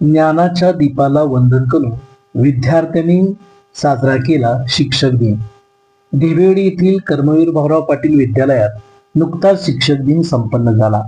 ज्ञानाच्या दीपाला वंदन करून विद्यार्थ्यांनी साजरा केला शिक्षक दिन. दिवेडी येथील कर्मवीर भाऊराव पाटील विद्यालयात नुकताच शिक्षक दिन संपन्न झाला.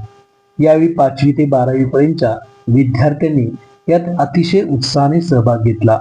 यावेळी पाचवी ते बारावी पर्यंतच्या विद्यार्थ्यांनी यात अतिशय उत्साहाने सहभाग घेतला.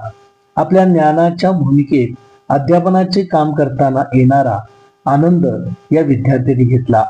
आपल्या ज्ञानाच्या भूमिकेत अध्यापनाचे काम करताना येणारा आनंद या विद्यार्थ्यांनी घेतला.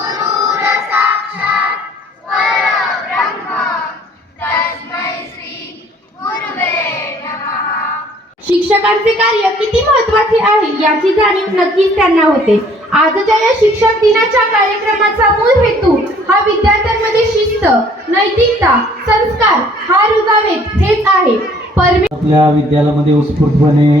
शिक्षकांचे कार्य किती महत्त्वाचे आहे याची जाणीव नक्कीच त्यांना होते. आजच्या या शिक्षक दिनाच्या कार्यक्रमाचा मूळ हेतू हा विद्यार्थ्यांमध्ये शिस्त नैतिकता संस्कार हा रुजावेत हेच आहे. परमे आपल्या विद्यालयामध्ये उत्स्फूर्तपणे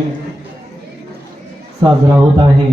साजरा होत आहे.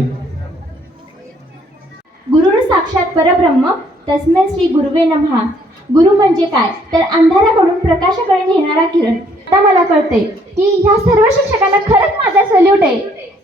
गुरुर साक्षात परब्रह्म तस्मै श्री गुरुवे नमहा गुरु म्हणजे काय? तर अंधाराकडून प्रकाशाकडे नेणारा किरण. आता मला कळते की ह्या सर्व शिक्षकांना खरंच माझा सल्यूट आहे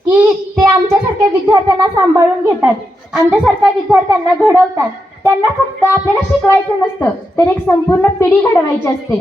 की ते आमच्यासारख्या विद्यार्थ्यांना सांभाळून घेतात. आमच्यासारख्या विद्यार्थ्यांना घडवतात. त्यांना फक्त आपल्याला शिकवायचं नसतं तर एक संपूर्ण पिढी घडवायची असते.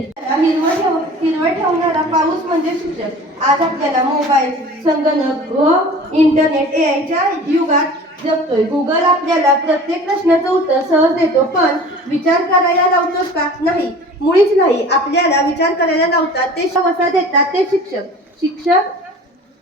हिरवळ ठेवणारा पाऊस म्हणजे शिक्षक. आज आपल्याला मोबाईल संगणक व इंटरनेट ए आयच्या युगात जगतोय. गुगल आपल्याला प्रत्येक प्रश्नाचं उत्तर सहज देतो पण विचार करायला लावतोच का? नाही. मुळीच नाही. आपल्याला विचार करायला लावतात. ते वसा देतात ते शिक्षक. शिक्षक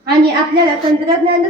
आणि आपल्याला तंत्रज्ञान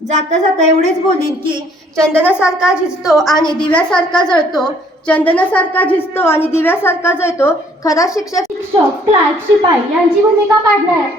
जाता जाता एवढेच बोलीन की चंदनासारखा झिजतो आणि दिव्यासारखा जळतो. चंदनासारखा झिजतो आणि दिव्यासारखा जळतो. खरा शिक्षक शिक्षक क्लार्क शिपाई यांची भूमिका पाडणार.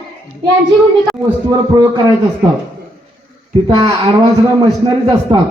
यांची भूमिका वस्तूवर प्रयोग करायचे असतात तिथं ॲडव्हान्स मशिनरीज असतात.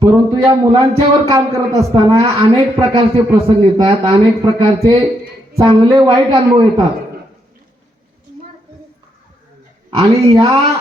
परंतु या मुलांच्यावर काम करत असताना अनेक प्रकारचे प्रसंग येतात अनेक प्रकारचे चांगले वाईट अनुभव येतात. आणि ह्या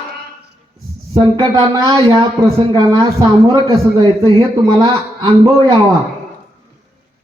संकटांना ह्या प्रसंगांना सामोरं कसं जायचं हे तुम्हाला अनुभव यावा.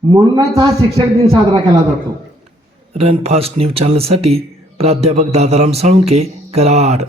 म्हणूनच हा शिक्षक दिन साजरा केला जातो. रन फास्ट न्यूज चॅनलसाठी प्राध्यापक दादाराम साळुंके कराड.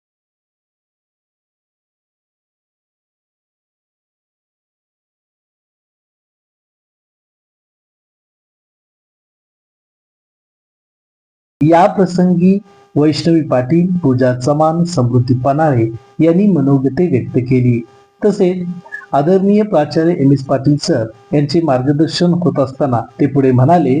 या प्रसंगी वैष्णवी पाटील पूजा चमान समृद्धी पनाळे यांनी मनोगते व्यक्त केली. तसेच आदरणीय प्राचार्य एम एस पाटील सर यांचे मार्गदर्शन होत असताना ते पुढे म्हणाले